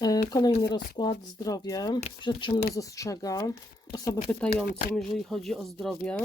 E, Kolejny rozkład zdrowie. Przed czym los ostrzega osobę pytającą, jeżeli chodzi o zdrowie.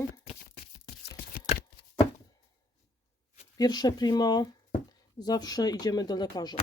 Pierwsze primo, zawsze idziemy do lekarza.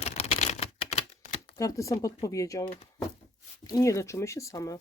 Karty są podpowiedzią. Nie leczymy się same.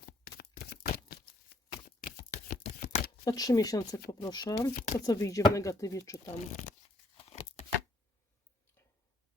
Na trzy miesiące poproszę. To, co wyjdzie w negatywie, czytam.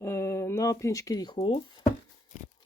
E, No, pięć kielichów.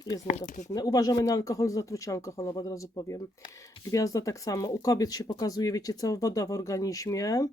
Jest negatywne. Uważamy na alkohol, zatrucie alkoholowe, od razu powiem. Gwiazda tak samo. U kobiet się pokazuje, wiecie co, woda w organizmie.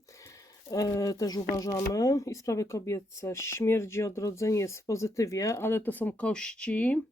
E, też uważamy. I sprawy kobiece. Śmierć i odrodzenie jest w pozytywie, ale to są kości.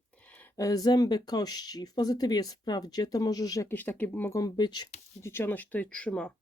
E, Zęby kości. W pozytywie jest wprawdzie. To może, że jakieś takie mogą być. Widzicie, ona się tutaj trzyma.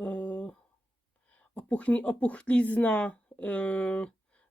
E, Opuchni, opuchlizna e,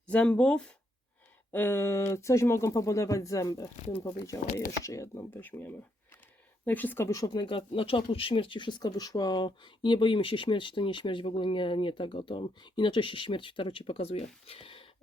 zębów. E, Coś mogą pobolewać zęby, bym powiedziała. Jeszcze jedną weźmiemy. No i wszystko wyszło w negatywnie. Znaczy oprócz śmierci wszystko wyszło i nie boimy się śmierci, to nie śmierć, w ogóle nie, nie tego. To inaczej się śmierć w tarocie pokazuje.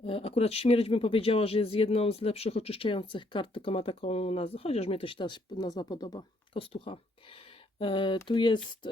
E, Akurat śmierć bym powiedziała, że jest jedną z lepszych oczyszczających kart, tylko ma taką nazwę, chociaż mnie to się ta nazwa podoba. Kostucha. E, Tu jest.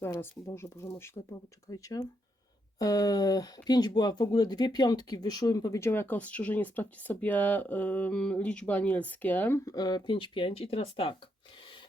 Zaraz, Boże, Boże, mo ślepo, czekajcie. E, Pięć była, w ogóle dwie piątki wyszły, bym powiedziała jako ostrzeżenie, sprawdźcie sobie liczby anielskie, e, 5-5 i teraz tak,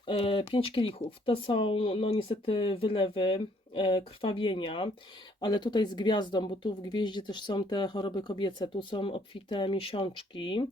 e, pięć kielichów, to są no niestety wylewy, e, krwawienia, ale tutaj z gwiazdą, bo tu w gwieździe też są te choroby kobiece, tu są obfite miesiączki,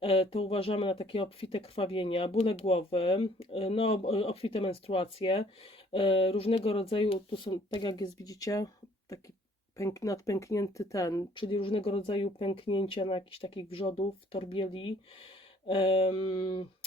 e, to uważamy na takie obfite krwawienia, bóle głowy, e, no ob- obfite menstruacje, e, różnego rodzaju, tu są, tak jak jest widzicie, taki pęk, nadpęknięty ten, czyli różnego rodzaju pęknięcia na jakichś takich wrzodów, torbieli,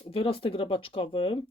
wyrostek robaczkowy.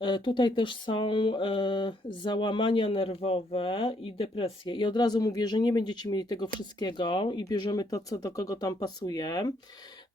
E, Tutaj też są e, załamania nerwowe i depresje. I od razu mówię, że nie będziecie mieli tego wszystkiego i bierzemy to, co do kogo tam pasuje.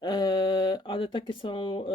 E, Ale takie są,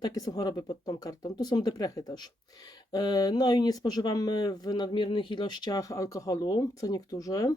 takie są choroby pod tą kartą. Tu są deprechy też. E, No i nie spożywamy w nadmiernych ilościach alkoholu, co niektórzy.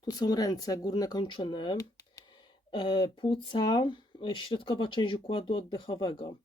Tu są ręce, górne kończyny, e, płuca, środkowa część układu oddechowego.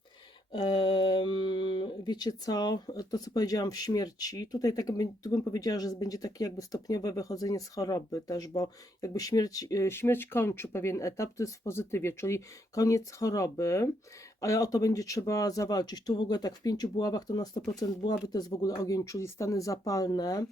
Wiecie co, to co powiedziałam w śmierci, tutaj tak tu bym powiedziała, że będzie takie jakby stopniowe wychodzenie z choroby też, bo jakby śmierć, e, śmierć kończy pewien etap, to jest w pozytywie, czyli koniec choroby, ale o to będzie trzeba zawalczyć. Tu w ogóle tak w pięciu buławach to na 100% buławy to jest w ogóle ogień, czyli stany zapalne,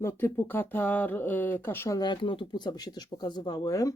no typu katar, y, kaszelek, no tu płuca by się też pokazywały.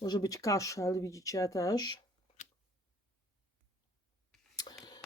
Może być kaszel, widzicie też. E,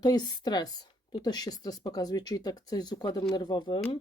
To jest stres. Tu też się stres pokazuje, czyli tak coś z układem nerwowym.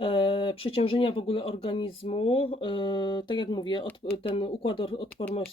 E, Przeciążenia w ogóle organizmu, e, tak jak mówię, ten układ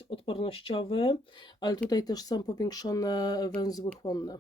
odpornościowy, ale tutaj też są powiększone węzły chłonne.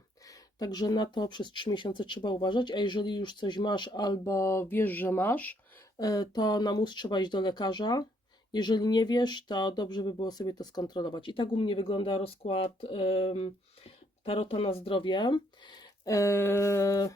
Także na to przez 3 miesiące trzeba uważać, a jeżeli już coś masz albo wiesz, że masz, e, to na mus trzeba iść do lekarza. Jeżeli nie wiesz, to dobrze by było sobie to skontrolować. I tak u mnie wygląda rozkład tarota na zdrowie. E,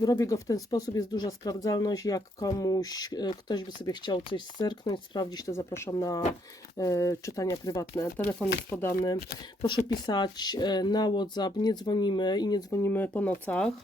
Robię, go w ten sposób, jest duża sprawdzalność. Jak komuś, e, ktoś by sobie chciał coś zerknąć, sprawdzić, to zapraszam na e, czytania prywatne. Telefon jest podany. Proszę pisać na WhatsApp, nie dzwonimy i nie dzwonimy po nocach,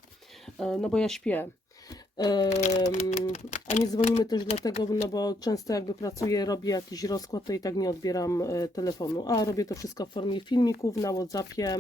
no bo ja śpię. A nie dzwonimy też dlatego, no bo często jakby pracuję, robię jakiś rozkład, to i tak nie odbieram e, telefonu. A robię to wszystko w formie filmików na WhatsAppie.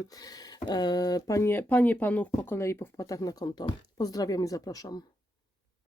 E, Panie, panie panów po kolei po wpłatach na konto. Pozdrawiam i zapraszam.